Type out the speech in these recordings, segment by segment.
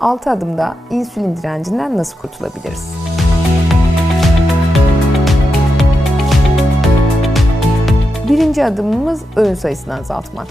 6 adımda insülin direncinden nasıl kurtulabiliriz? Birinci adımımız öğün sayısını azaltmak.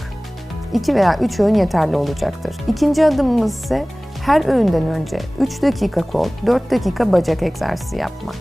2 veya 3 öğün yeterli olacaktır. İkinci adımımız ise her öğünden önce 3 dakika kol, 4 dakika bacak egzersizi yapmak.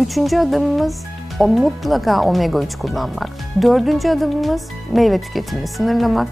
Üçüncü adımımız o mutlaka omega 3 kullanmak. Dördüncü adımımız meyve tüketimini sınırlamak.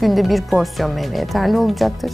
Günde bir porsiyon meyve yeterli olacaktır.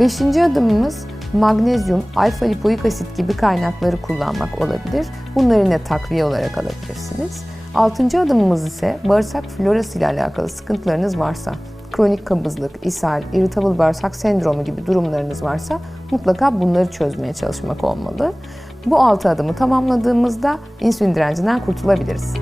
Beşinci adımımız magnezyum, alfa lipoik asit gibi kaynakları kullanmak olabilir. Bunları yine takviye olarak alabilirsiniz. Altıncı adımımız ise bağırsak florası ile alakalı sıkıntılarınız varsa, kronik kabızlık, ishal, irritable bağırsak sendromu gibi durumlarınız varsa mutlaka bunları çözmeye çalışmak olmalı. Bu altı adımı tamamladığımızda insülin direncinden kurtulabiliriz.